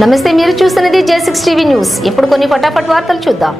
నమస్తే మీరు చూస్తున్నది జే సిక్స్ టీవీ న్యూస్. ఇప్పుడు కొన్ని ఫటాఫట్ వార్తలు చూద్దాం.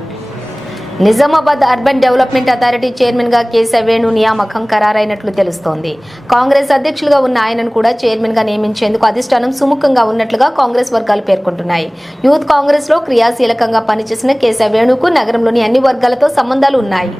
నిజామాబాద్ అర్బన్ డెవలప్మెంట్ అథారిటీ చైర్మన్గా గా వేణు నియామకం ఖరారైనట్లు తెలుస్తోంది. కాంగ్రెస్ అధ్యక్షులుగా ఉన్న ఆయనను కూడా చైర్మన్గా నియమించేందుకు అధిష్టానం సుముఖంగా ఉన్నట్లుగా కాంగ్రెస్ వర్గాలు పేర్కొంటున్నాయి. యూత్ కాంగ్రెస్లో క్రియాశీలకంగా పనిచేసిన కేశవ వేణుకు నగరంలోని అన్ని వర్గాలతో సంబంధాలు ఉన్నాయి.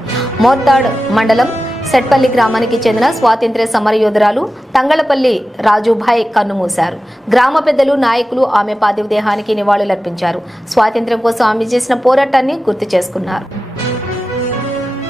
మోర్తాడ్ మండలం సెట్పల్లి గ్రామానికి చెందిన స్వాతంత్ర్య సమరయోధురాలు తంగళపల్లి రాజుభాయ్ కన్నుమూశారు. గ్రామ పెద్దలు నాయకులు ఆమె పార్థివ దేహానికి నివాళులర్పించారు. స్వాతంత్ర్యం కోసం ఆమె చేసిన పోరాటాన్ని గుర్తు చేసుకున్నారు.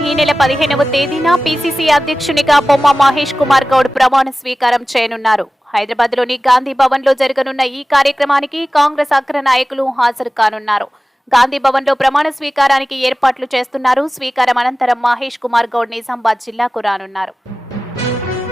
ఈ నెల పదిహేనవ తేదీన పిసిసి అధ్యక్షునిగా బొమ్మ మహేష్ కుమార్ గౌడ్ ప్రమాణ స్వీకారం చేయనున్నారు. హైదరాబాద్లోని గాంధీ భవన్లో జరగనున్న ఈ కార్యక్రమానికి కాంగ్రెస్ అగ్ర నాయకులు హాజరు కానున్నారు. గాంధీ భవన్లో ప్రమాణ స్వీకారానికి ఏర్పాట్లు చేస్తున్నారు. స్వీకారం అనంతరం మహేష్ కుమార్ గౌడ్ నిజామాబాద్ జిల్లాకు రానున్నారు.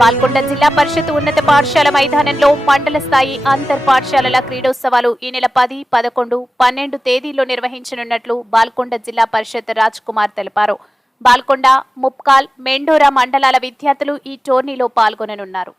బాల్కొండ జిల్లా పరిషత్ ఉన్నత పాఠశాల మైదానంలో మండల స్థాయి అంతర్ పాఠశాలల క్రీడోత్సవాలు ఈ నెల పది పదకొండు పన్నెండు తేదీల్లో నిర్వహించనున్నట్లు బాల్కొండ జిల్లా పరిషత్ రాజ్ కుమార్ తెలిపారు. బాల్కొండ ముప్కాల్ మెండోరా మండలాల విద్యార్థులు ఈ టోర్నీలో పాల్గొననున్నారు.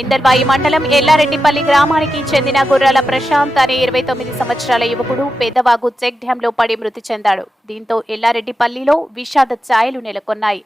ఇందర్బాయి మండలం ఎల్లారెడ్డిపల్లి గ్రామానికి చెందిన గుర్రాల ప్రశాంత్ అనే ఇరవై తొమ్మిది సంవత్సరాల యువకుడు పెద్దవాగు చెక్ డ్యాంలో పడి మృతి చెందాడు. దీంతో ఎల్లారెడ్డిపల్లిలో విషాద ఛాయలు నెలకొన్నాయి.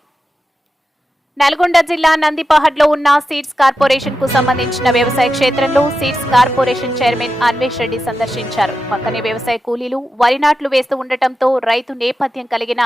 నల్గొండ జిల్లా నందిపహడ్లో ఉన్న సీడ్స్ కార్పొరేషన్కు సంబంధించిన వ్యవసాయ క్షేత్రంలో seeds corporation chairman Anvesh Reddy సందర్శించారు. పక్కనే వ్యవసాయ కూలీలు వరి నాట్లు వేస్తూ ఉండటంతో రైతు నేపథ్యం కలిగిన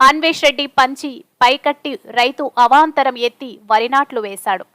అన్వేష్ రెడ్డి పంచి పైకట్టి రైతు అవాంతరం ఎత్తి వరి నాట్లు వేశాడు.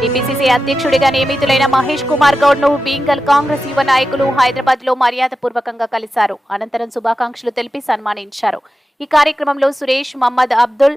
టీపీసీసీ అధ్యక్షుడిగా నియమితులైన మహేష్ కుమార్ గౌడ్ను బీంగల్ కాంగ్రెస్ యువ నాయకులు హైదరాబాద్లో మర్యాదపూర్వకంగా కలిశారు. అనంతరం శుభాకాంక్షలు తెలిపి సన్మానించారు. ఈ కార్యక్రమంలో సురేష్ మహమ్మద్ అబ్దుల్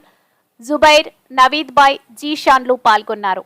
జుబైర్ నవీద్ బాయ్ జీషాన్లు పాల్గొన్నారు.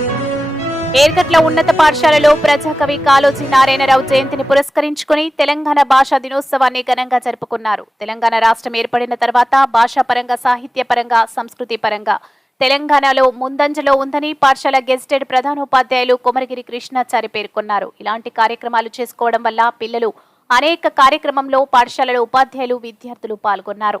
ఏర్గట్ల ఉన్నత పాఠశాలలో ప్రజాకవి కాలోజీ నారాయణరావు జయంతిని పురస్కరించుకుని తెలంగాణ భాషా దినోత్సవాన్ని ఘనంగా జరుపుకున్నారు. తెలంగాణ రాష్ట్రం ఏర్పడిన తర్వాత భాషాపరంగా సాహిత్యపరంగా సంస్కృతి పరంగా తెలంగాణలో ముందంజలో ఉందని పాఠశాల గెజిటెడ్ ప్రధానోపాధ్యాయులు కొమరగిరి కృష్ణాచారి పేర్కొన్నారు. ఇలాంటి కార్యక్రమాలు చేసుకోవడం వల్ల పిల్లలు అనేక కార్యక్రమంలో పాఠశాలలో ఉపాధ్యాయులు విద్యార్థులు పాల్గొన్నారు.